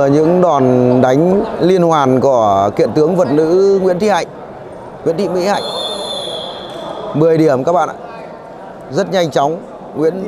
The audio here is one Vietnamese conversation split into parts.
là những đòn đánh liên hoàn của kiện tướng vật nữ Nguyễn Thị Hạnh, Nguyễn Thị Mỹ Hạnh. 10 điểm các bạn ạ. Rất nhanh chóng, Nguyễn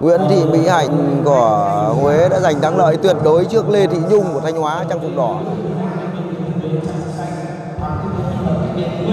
Nguyễn Thị Mỹ Hạnh của Huế đã giành thắng lợi tuyệt đối trước Lê Thị Nhung của Thanh Hóa trang phục đỏ.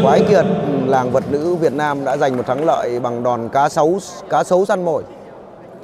Quái kiệt, làng vật nữ Việt Nam đã giành một thắng lợi bằng đòn cá sấu cá sấu săn mồi.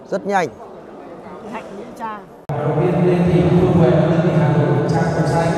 Rất nhanh tiên Lê Thị Phương Huệ đơn vị Hà Nội trang phục xanh.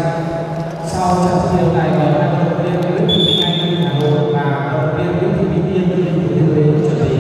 Sau trận thi đấu này là vận động viên Nguyễn Thị Minh Anh Hà Nội và vận động viên Nguyễn Thị Mỹ Tiên đơn vị Thừa Thiên Huế chuẩn bị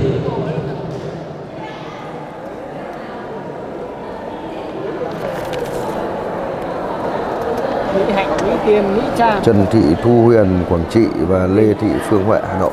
Mỹ Hạnh Mỹ Tiên Mỹ Trang. Trần Thị Thu Huyền Quảng Trị và Lê Thị Phương Huệ Hà Nội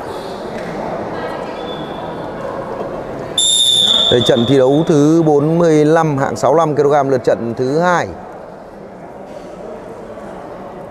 Đây, trận thi đấu thứ 45 hạng 65 kg lượt trận thứ hai.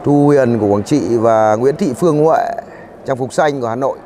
Thu Huyền của Quảng Trị và Nguyễn Thị Phương Huệ, trang phục xanh của Hà Nội.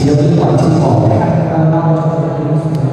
Chỉ được những quả chim cỏ để ăn lo cho vận động viên xuất sắc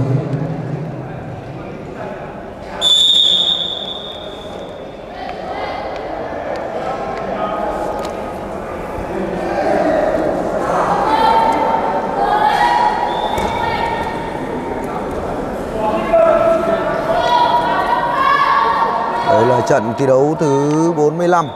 Đấy là trận thi đấu thứ 45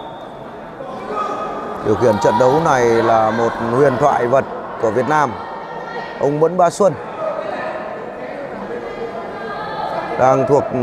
Điều khiển trận đấu này là một huyền thoại vật của Việt Nam. Ông Mẫn Ba Xuân Đang thuộc ừ,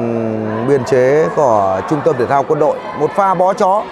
biên chế của Trung tâm Thể thao Quân đội. Một pha bó chó.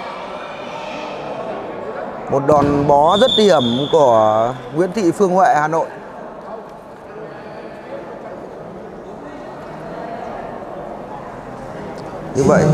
Một đòn bó rất hiểm của Nguyễn Thị Phương Huệ, Hà Nội. Như vậy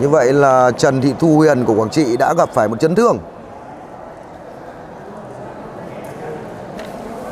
Như vậy là Trần Thị Thu Huyền của Quảng Trị đã gặp phải một chấn thương.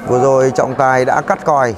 Vừa rồi trọng tài đã cắt còi.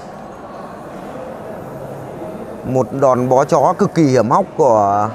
Một đòn bó chó cực kỳ hiểm hóc của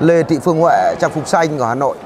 Lê Thị Phương Huệ, trang phục xanh của Hà Nội.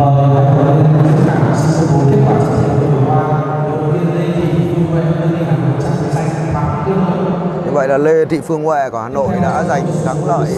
Mời các động viên tất cả xin công bố kết quả trận thi đấu vừa qua động viên Lê Thị Phương Huệ vị Hà Nội trang phục xanh thắng tuyệt đối Như vậy là Lê Thị Phương Huệ của Hà Nội đã giành thắng lợi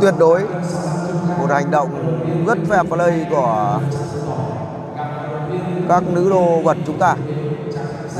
tuyệt đối. Một hành động rất fair play của các nữ đô vật chúng ta.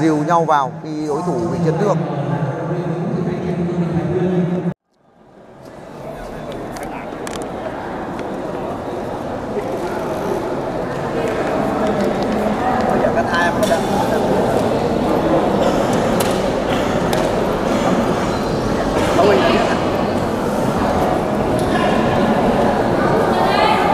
Dìu nhau vào khi đối thủ bị chấn thương.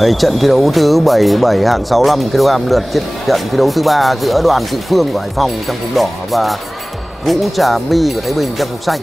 Đấy, trận thi đấu thứ 77 hạng 65 kg lượt trận, trận thi đấu thứ ba giữa đoàn thị phương của Hải Phòng trang phục đỏ và Vũ Trà My của Thái Bình trang phục xanh.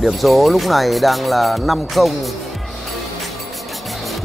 Điểm số lúc này đang là 5-0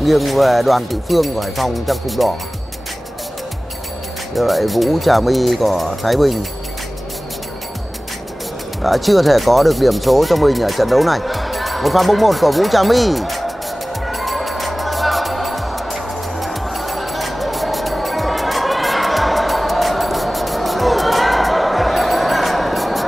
nghiêng về đoàn thị phương của Hải Phòng trang phục đỏ. Như vậy Vũ Trà My của Thái Bình đã chưa thể có được điểm số cho mình ở trận đấu này. Một pha bóng một của Vũ Trà My.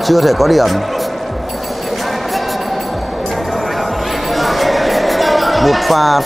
Chưa thể có điểm. Một pha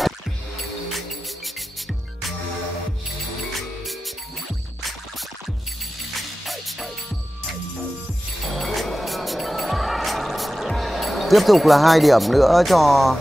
Tiếp tục là hai điểm nữa cho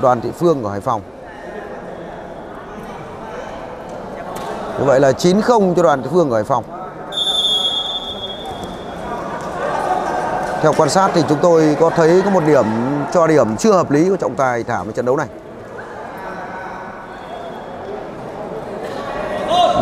đoàn thị phương của Hải Phòng. Như vậy là 9-0 cho đoàn thị phương của Hải Phòng. Theo quan sát thì chúng tôi có thấy có một điểm, cho điểm chưa hợp lý của trọng tài thả ở trận đấu này.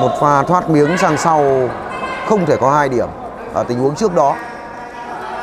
Một pha thoát miếng sang sau, không thể có hai điểm ở tình huống trước đó.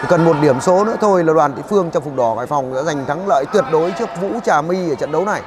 Chỉ cần một điểm số nữa thôi là đoàn thị phương trong phục đỏ Hải Phòng đã giành thắng lợi tuyệt đối trước Vũ Trà My ở trận đấu này.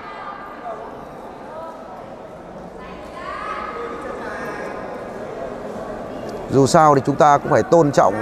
Dù sao thì chúng ta cũng phải tôn trọng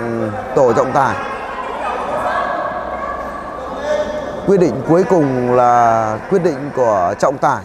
tổ trọng tài. Quyết định cuối cùng là quyết định của trọng tài.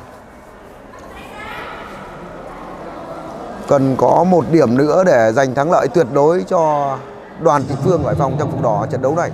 Cần có một điểm nữa để giành thắng lợi tuyệt đối cho đoàn thị phương Hải Phòng trong phục đỏ trận đấu này.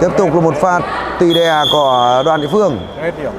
Tiếp tục là một pha tì đè của đoàn địa phương. Hết điểm.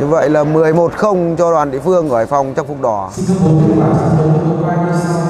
Như vậy là 11-0 cho đoàn địa phương của Hải Phòng trong phục đỏ. Xin công bố kết quả trận đấu vừa qua như sau.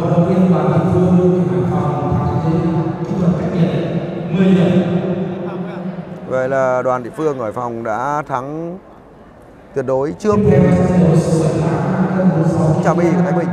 Vận động viên đoàn thị phương Hải Phòng thắng trên kỹ thuật cách biệt 10 điểm. Vậy là đoàn địa phương của Hải Phòng đã thắng tuyệt đối trước Tiếp theo là trận đấu số 78 cân 46 Trà của Thái Bình